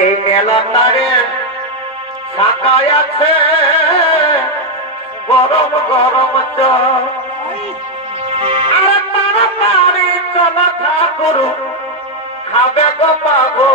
এই মেলার নারে শাখায় আছে। গরম গরম আর তাড়াতাড়ি চল ঠাকুর। খাবে গো পাবো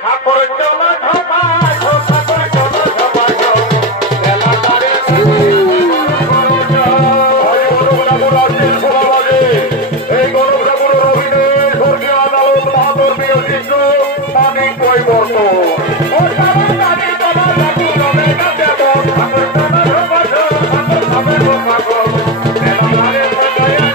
ঠাকুর চল ঢোকায় গো ঠাকুর চল এই গরম ঠাকুর অভিনয়, স্বর্গীয় আদালত মহাধর্মীয় শিষ্য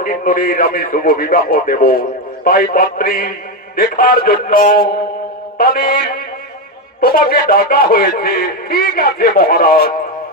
নকিন্দরীর আমি শুভ বিবাহ দেব। তাই পাত্রী দেখার জন্য তাদের তোমাকে ডাকা হয়েছে। ঠিক আছে মহারাজ,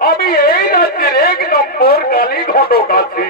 আমি এই রাজ্যের এক নম্বর কালী ঘটক আছি।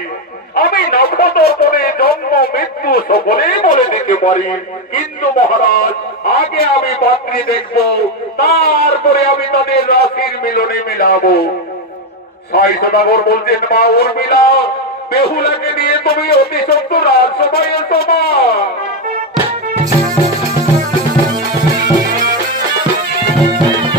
আমি নক্ষত্রে জন্ম, মৃত্যু সকলেই বলে দিতে পারি। কিন্তু মহারাজ, আগে আমি পাত্রী দেখব, তারপরে আমি তাদের রাশির মিলনে মিলাবো। সাই সদাগর বলছেন, মা উর্মিলা বেহুলাকে নিয়ে তুমি অতি সত্য রাজসভায় এসো মা। আচ্ছা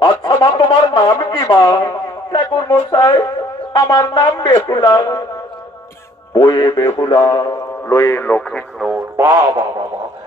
আচ্ছা তোমার আমার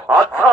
আচ্ছা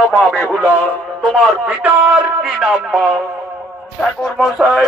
পিতার কি নাম, মা? ঠাকুর মশাই,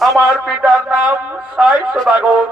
আমার পিতার নাম সাই সদাগর।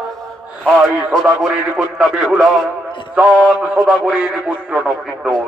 সাই সদাগরের কন্যা বেহুলা, চাঁদ সদাগরের পুত্র নক্ষিন্দর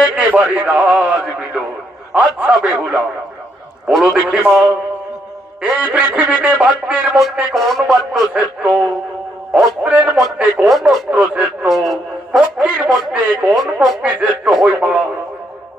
একেবারে রাজ মিলন। আচ্ছা বেহুলা, বলো দেখি মা এই পৃথিবীতে বাদ্যের মধ্যে কোন বাদ্য শ্রেষ্ঠ? অস্ত্রের মধ্যে কোন অস্ত্র শ্রেষ্ঠ? পক্ষীর মধ্যে কোন পক্ষী শ্রেষ্ঠ হই মা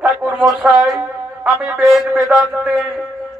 ঠাকুর মশাই, আমি বেদ বেদান্তে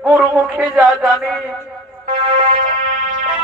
গুরুমুখী যা জানি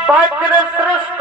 বাজ্যের শ্রেষ্ঠ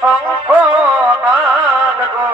শঙ্খ নাদ গো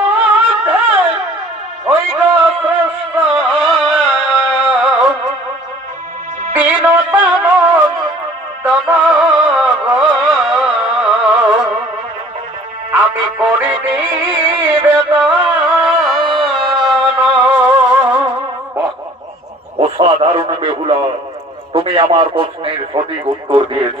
তুমি আমার প্রশ্নের সঠিক উত্তর দিয়েছ।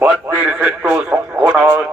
বাদ্যের শ্রেষ্ঠ শঙ্খনাথ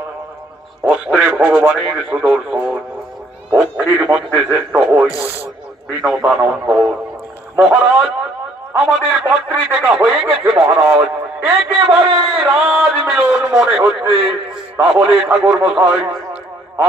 অস্ত্রে ভগবানের সুদর্শন, পক্ষীর মধ্যে শ্রেষ্ঠ হই বিনোদানন্দ। মহারাজ, আমাদের পাত্রী দেখা হয়ে গেছে মহারাজ। একেবারে রাজ মিলন মনে হচ্ছে। তাহলে ঠাকুর মশাই,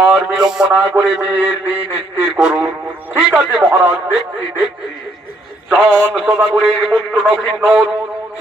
আর বিলম্ব না করে বিয়ের দিন স্থির করুন। ঠিক আছে মহারাজ, দেখছি দেখছি। চাঁদ সদাগরের পুত্র নক্ষিন্দর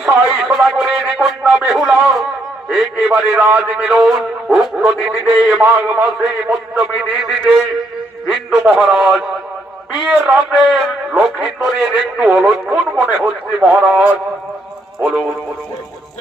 সাই সদাগরের কন্যা বেহুলা। একেবারে রাজ মিলন উক্ত তিথিতে মাঘ মাসে পঞ্চমী তিথিতে হিন্দু মহারাজ, বিয়ের রাতে লক্ষিন্দরের একটু অলক্ষণ মনে হচ্ছে মহারাজ। বলুন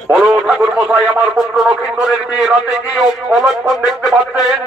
বলো ঠাকুর মশাই, আমার পুত্র লক্ষিন্দরের বিয়ে রাতে কি অলক্ষণ দেখতে পাচ্ছেন?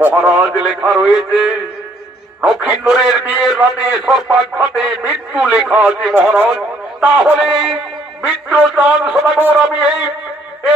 মহারাজ লেখা রয়েছে লক্ষিন্দরের বিয়ের রাতে সর্বাঘাতে মৃত্যু লেখা আছে মহারাজ। তাহলে মিত্র চান সদাগর, আমি এই,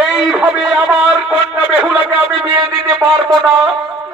এইভাবে আমার কন্যা বেহুলাকে আমি বিয়ে দিতে পারব না।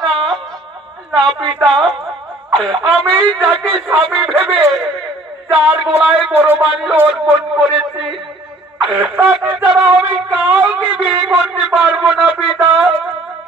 না না পিতা, আমি যাকে স্বামী ভেবে যার গোলায় বড় বাণী অর্পণ করেছি, তাকে ছাড়া আমি কাউকে বিয়ে করতে পারব না পিতা।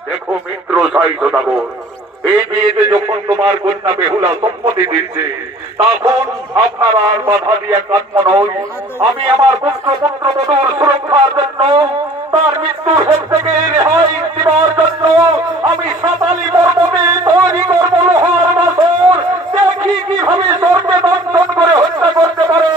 দেখো মিত্র সাই সদাগর এই বিয়েতে যখন তোমার কন্যা বেহুলা সম্মতি দিচ্ছে, তখন আপনারা আর বাধা দিয়ে কাত্ম নয়। আমি আমার পুত্র পুত্র বধুর সুরক্ষার জন্য, তার মৃত্যুর হাত থেকে রেহাই দেওয়ার জন্য আমি সাতালি পর্বতে তৈরি করব লোহার বাসর। দেখি কীভাবে স্বর্গে দর্শন করে হত্যা করতে পারে।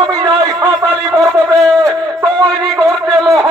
আমি যাই সাতালি পর্বতে তৈরি করতে লোহার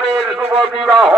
লক্ষিন্দরের শুভ বিবাহ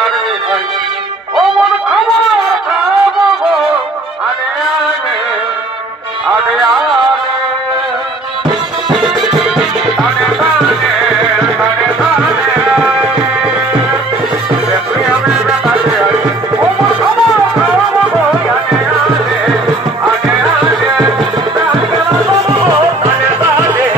অমন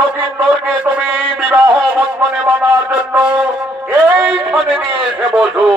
নকিন্দরকে তুমি বিবাহ বন্ধনে বানার জন্য এইখানে নিয়ে এসে বসো।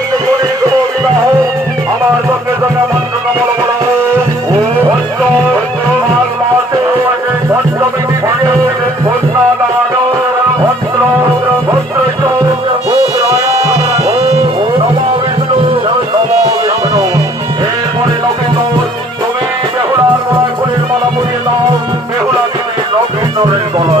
লক্ষিন্দরের গলায়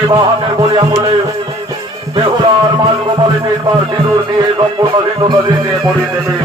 তুমি বাহানের বলি আঙুলে। বেহুলার মাল গোপালে নির্বার সিঁদুর দিয়ে সম্পূর্ণ সিঁদুর দিয়ে পড়ি দেবে।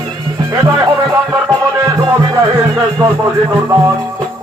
এটাই হবে গঙ্গার বাবাদের শুভবিবাহের শেষ গল্প সিঁদুর দান।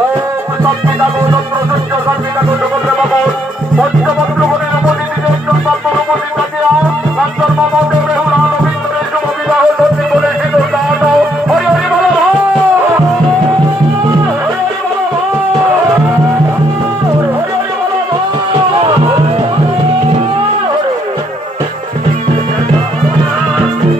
ওম সৎপিতা গৌতন্ত্র সূর্য সর্বিতা গৌতন্ত্র বাবন পঞ্চপত্র বলে রমণী নিজের সর্ব রমণী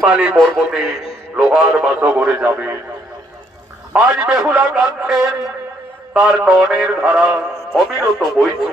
সাঁতালি পর্বতে লোহার বাস করে যাবে। আজ বেহুলা কাঁদছেন, তার ননের ধারা অবিরত বইছে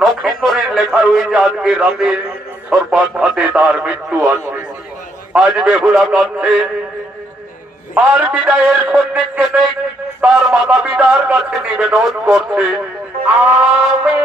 নক্ষিন্দরের লেখা রয়েছে আজকে রাতে সর্বাঘাতে তার মৃত্যু আছে। আজ বেহুলা কাঁদছেন, আর বিদায়ের সন্ধিকে নেই তার মাতা পিতার কাছে নিবেদন করছে। আমি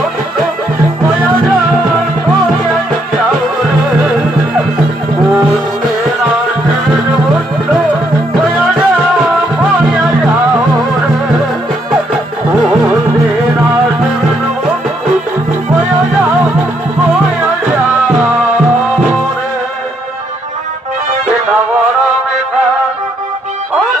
Oh!